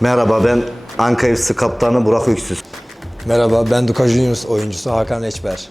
Merhaba ben Ankara FC kaptanı Burak Öksüz. Merhaba, ben Duka Juniors oyuncusu Hakan Eçber.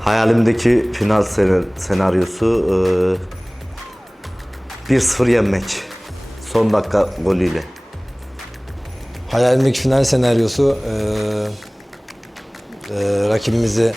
Hayalimdeki final sen- senaryosu e, 1-0 yenmek. Son dakika golüyle. Hayalimdeki final senaryosu eee eee, rakibimizi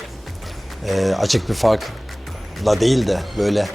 eee, açık bir farkla değil de böyle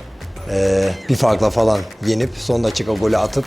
eee, bir farkla falan yenip son dakika golü atıp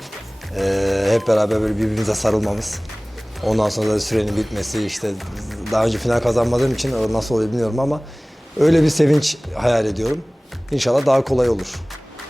eee, hep beraber böyle birbirimize sarılmamız. Ondan sonra da sürenin bitmesi işte daha önce final kazanmadığım için nasıl oluyor bilmiyorum ama öyle bir sevinç hayal ediyorum. İnşallah daha kolay olur.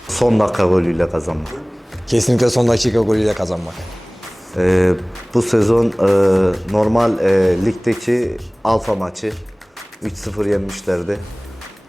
Son dakika golüyle kazanmak. Kesinlikle son dakika golüyle kazanmak. E, bu sezon e, normal e, ligdeki alfa maçı 3-0 yenmişlerdi.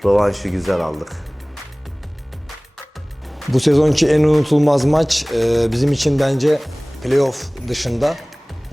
Rövanşı güzel aldık. Bu sezonki en unutulmaz maç e, bizim için bence playoff dışında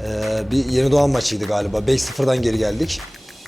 e, bir yeni doğan maçıydı galiba. 5-0'dan geri geldik.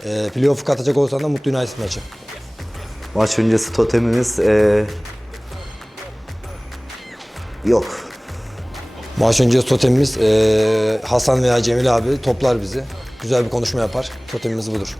E, playoff katacak olsan da Mutlu United maçı. Maç öncesi totemimiz e, yok. Maç öncesi totemimiz e, Hasan veya Cemil abi toplar bizi. Güzel bir konuşma yapar. Totemimiz budur.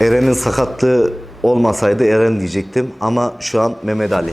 Eren'in sakatlığı olmasaydı Eren diyecektim ama şu an Mehmet Ali.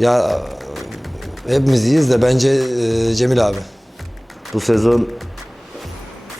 Ya e, hepimiz iyiyiz de bence e, Cemil abi. Bu sezon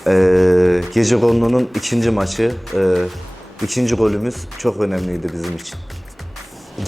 eee Gece Kondu'nun ikinci maçı. eee, ikinci golümüz çok önemliydi bizim için.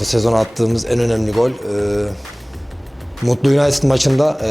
Bu sezon attığımız en önemli gol. e, Mutlu United maçında e,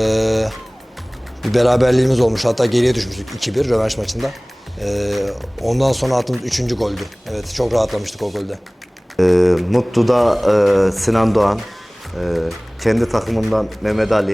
bir beraberliğimiz olmuş. Hatta geriye düşmüştük 2-1 rövanş maçında. E, ondan sonra attığımız üçüncü goldü. Evet çok rahatlamıştık o golde. Eee Mutlu'da eee, Sinan Doğan, eee, kendi takımından Mehmet Ali,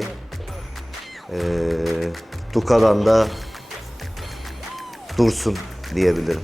eee Duka'dan da Dursun diyebilirim.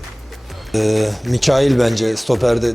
E, Mikail bence stoperde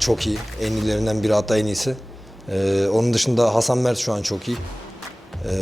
çok iyi. En iyilerinden biri hatta en iyisi. E, onun dışında Hasan Mert şu an çok iyi. E,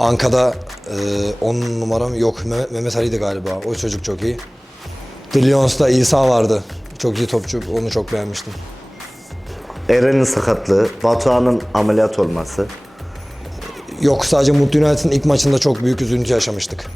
Anka'da 10 numaram yok. Mehmet, Mehmet Ali'ydi galiba. O çocuk çok iyi. De Lions'ta İsa vardı. Çok iyi topçu. Onu çok beğenmiştim. Eren'in sakatlığı, Batuhan'ın ameliyat olması, Yok sadece Mutlu United'ın ilk maçında çok büyük üzüntü yaşamıştık.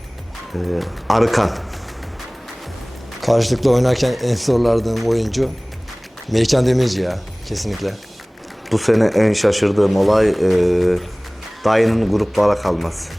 Arıkan. Karşılıklı oynarken en zorlardığım oyuncu Melihcan Demirci ya kesinlikle. Bu sene en şaşırdığım olay eee dayının gruplara kalması.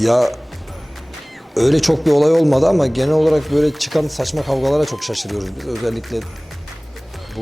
Ya öyle çok bir olay olmadı ama genel olarak böyle çıkan saçma kavgalara çok şaşırıyoruz biz. Özellikle bu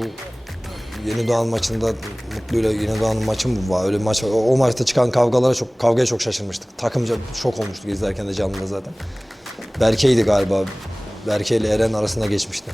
Yeni Doğan maçında Mutlu ile Yeni Doğan'ın maçı mı var? Öyle bir maç var. O, o maçta çıkan kavgalara çok kavgaya çok şaşırmıştık. Takımca şok olmuştuk izlerken de canlıda zaten. Berke'ydi galiba. Berke ile Eren arasında geçmişti.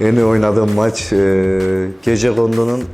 Yeni oynadığım maç eee Gece Kondu'nun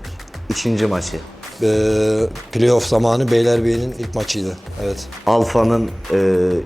ikinci maçı. Ee, playoff zamanı Beylerbeyi'nin ilk maçıydı. Evet. Alfa'nın eee,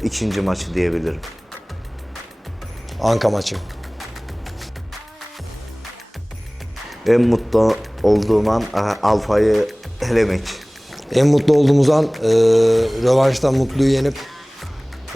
ikinci maçı diyebilirim. Anka maçı. En mutlu olduğum an aha, Alfa'yı elemek. En mutlu olduğumuz an e, rövanşta Mutlu'yu yenip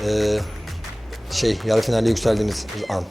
e, şey yarı finale yükseldiğimiz an.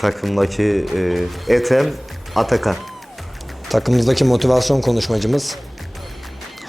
Takımdaki eee, Ethem, Atakan. Takımımızdaki motivasyon konuşmacımız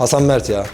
Hasan Mert ya.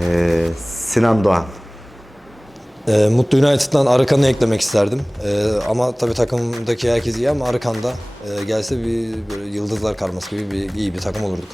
Eee, Sinan Doğan. E, Mutlu United'dan Arıkan'ı eklemek isterdim. E, ama tabii takımdaki herkes iyi ama Arıkan da e, gelse bir böyle yıldızlar karması gibi bir iyi bir takım olurduk.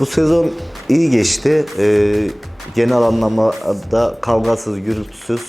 Bu sezon iyi geçti. Eee, genel anlamda kavgasız, gürültüsüz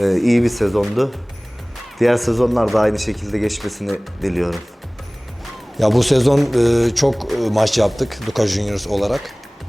eee, iyi bir sezondu. Diğer sezonlar da aynı şekilde geçmesini diliyorum. Ya bu sezon e, çok e, maç yaptık Duka Juniors olarak.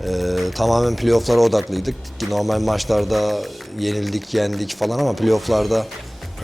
E, tamamen playofflara odaklıydık. Normal maçlarda yenildik, yendik falan ama playofflarda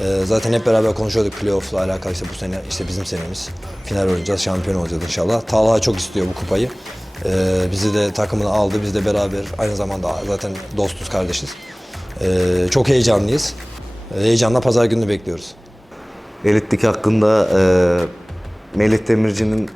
e, zaten hep beraber konuşuyorduk playoffla alakalı işte bu sene işte bizim senemiz. Final oynayacağız, şampiyon olacağız inşallah. Talha çok istiyor bu kupayı. E, bizi de takımına aldı, biz de beraber aynı zamanda zaten dostuz, kardeşiz. E, çok heyecanlıyız. Heyecanla pazar gününü bekliyoruz. Elitlik hakkında e, Melih Demirci'nin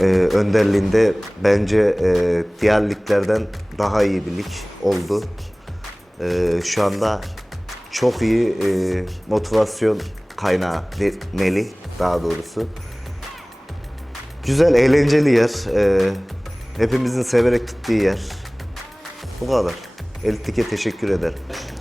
e, önderliğinde bence e, diğer liglerden daha iyi bir lig oldu. E, şu anda çok iyi e, motivasyon kaynağı Neli daha doğrusu. Güzel, eğlenceli yer. Ee, hepimizin severek gittiği yer. Bu kadar. Elitlik'e teşekkür ederim.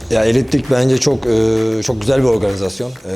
Ya Elitlik bence çok e, çok güzel bir organizasyon. E,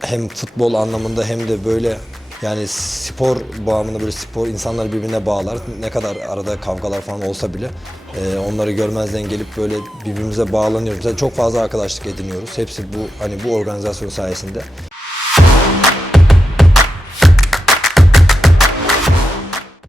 hem futbol anlamında hem de böyle yani spor bağımında böyle spor insanları birbirine bağlar. Ne kadar arada kavgalar falan olsa bile e, onları görmezden gelip böyle birbirimize bağlanıyoruz. Mesela çok fazla arkadaşlık ediniyoruz. Hepsi bu hani bu organizasyon sayesinde.